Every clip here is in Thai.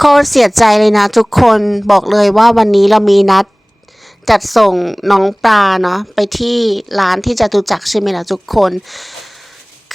โคตรเสียใจเลยนะทุกคนบอกเลยว่าวันนี้เรามีนัด จัดส่งน้องปลาเนาะไปที่ร้านที่จตุจักรใช่ไหมล่ะทุกคน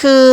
คือ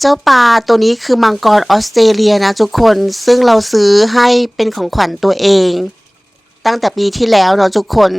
เจ้าปลาตัวนี้คือมังกรออสเตรเลียนะทุกคนซึ่งเราซื้อให้เป็นของขวัญตัวเอง ตั้งแต่ปีที่แล้วเนาะทุกคน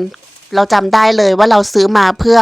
เราจำได้เลยว่าเราซื้อมาเพื่อ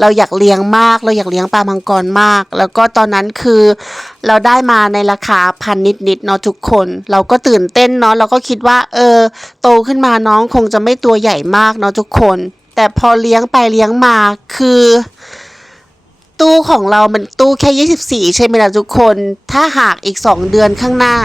เราอยากเลี้ยงมาก เราอยากเลี้ยงปลามังกรมาก แล้วก็ตอนนั้นคือเราได้มาในราคาพันนิดๆเนาะทุกคน เราก็ตื่นเต้นเนาะเราก็คิดว่า เออ โตขึ้นมาน้องคงจะไม่ตัวใหญ่มากเนาะทุกคน แต่พอเลี้ยงไปเลี้ยงมาคือตู้ของเรามันตู้แค่ 24 ใช่ไหมล่ะทุกคน ถ้าหากอีก 2 เดือนข้างหน้า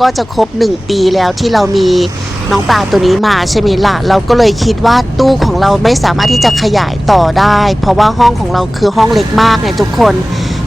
ก็จะครบ 1 ปีแล้วที่เรามี น้องปลาตัวนี้มาใช่ไหมล่ะ เราก็เลยคิดว่าตู้ของเราไม่สามารถที่จะขยายต่อได้ เพราะว่าห้องของเราคือห้องเล็กมากเนี่ยทุกคน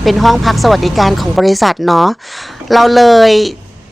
เป็นห้องพักสวัสดิการของบริษัทเนาะเราเลย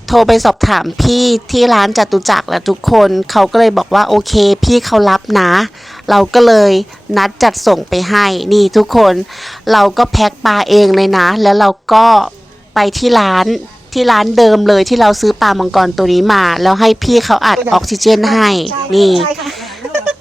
โทรไปสอบถามพี่ที่ร้านจตุจักรแหละทุกคนเขาก็เลยบอกว่าโอเค พี่เขารับนะ เราก็เลยนัดจัดส่งไปให้นี่ทุกคน เราก็แพ็คปลาเองเลยนะ แล้วเราก็ไปที่ร้าน ที่ร้านเดิมเลยที่เราซื้อปลามังกรตัวนี้มา แล้วให้พี่เขาอัดออกซิเจนให้นี่ใช่ค่ะ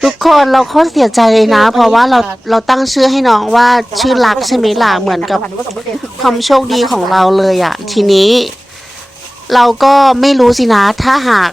ทุกคนเราโคตรเสียใจเลยนะ เพราะว่าเราเราตั้งชื่อให้น้องว่าชื่อรักใช่ไหมล่ะเหมือนกับความโชคดีของเราเลยอะทีนี้ เราก็ไม่รู้สินะถ้าหาก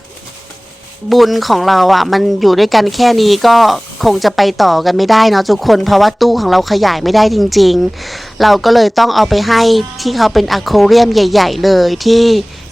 บุญของเราอะมันอยู่ด้วยกันแค่นี้ก็คงจะไปต่อกันไม่ได้เนาะทุกคนเพราะว่าตู้ของเราขยายไม่ได้จริง ๆ เราก็เลยต้องเอาไปให้ที่เขาเป็นอะโคเรียมใหญ่ ๆ เลยที่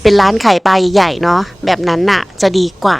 เป็นร้านขายปลาใหญ่ๆเนาะแบบนั้นน่ะ จะดีกว่า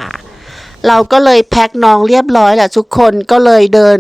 เราก็เลยแพ็คน้องเรียบร้อยแหละทุกคนก็เลยเดิน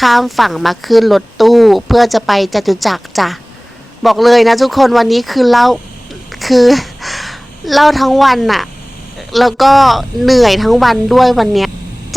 ข้ามฝั่งมาขึ้นรถตู้ เพื่อจะไปจตุจักรจ้ะบอกเลยนะทุกคนวันนี้คือเล่าคือเล่าทั้งวันน่ะ แล้วก็เหนื่อยทั้งวันด้วยวันเนี้ย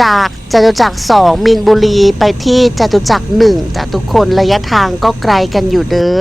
จากจตุจักรสองมีนบุรีไปที่จตุจักรหนึ่งจ้ะทุกคนระยะทางก็ไกลกันอยู่เด้อ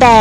แต่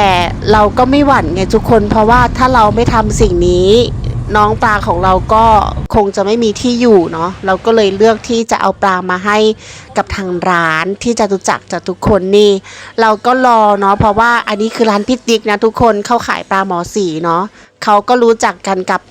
เราก็ไม่หวั่นไงทุกคนเพราะว่าถ้าเราไม่ทำสิ่งนี้ น้องปลาของเราก็คงจะไม่มีที่อยู่เนาะเราก็เลยเลือกที่จะเอาปลามาให้กับทางร้านที่จตุจักรจ้ะทุกคนนี่ เราก็รอเนาะเพราะว่าอันนี้คือร้านพิติกนะทุกคนเขาขายปลาหมอสีเนาะเขาก็รู้จักกันกับ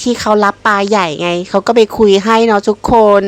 ที่เขารับปลาใหญ่ไง เขาก็ไปคุยให้เนาะทุกคน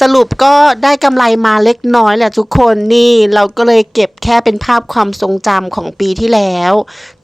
สรุปก็ได้กำไรมาเล็กน้อยแหละทุกคนนี่เราก็เลยเก็บแค่เป็นภาพความทรงจำของปีที่แล้ว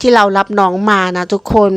ที่เรารับน้องมานะทุกคน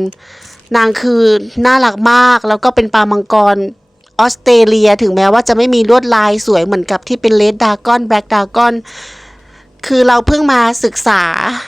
นางคือน่ารักมาก แล้วก็เป็นปลามังกรออสเตรเลีย ถึงแม้ว่าจะไม่มีลวดลายสวยเหมือนกับที่เป็นเลดดากอนแบล็กดากอนคือเราเพิ่งมาศึกษา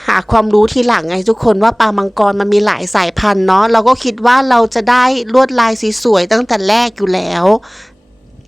หาความรู้ทีหลังไงทุกคนว่าปลามังกรมันมีหลายสายพันธุ์เนาะเราก็คิดว่าเราจะได้ลวดลายสวยๆตั้งแต่แรกอยู่แล้ว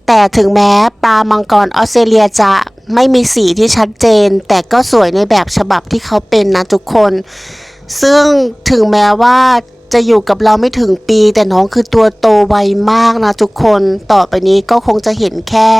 แต่ถึงแม้ปลามังกรออสเตรเลียจะไม่มีสีที่ชัดเจน แต่ก็สวยในแบบฉบับที่เขาเป็นนะทุกคน ซึ่งถึงแม้ว่า จะอยู่กับเราไม่ถึงปี แต่น้องคือตัวโตไวมากนะทุกคนต่อไปนี้ก็คงจะเห็นแค่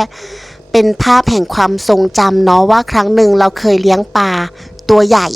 เป็นภาพแห่งความทรงจำเนาะว่าครั้งหนึ่งเราเคยเลี้ยงปลาตัวใหญ่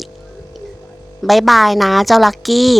บายบายนะเจ้าลักกี้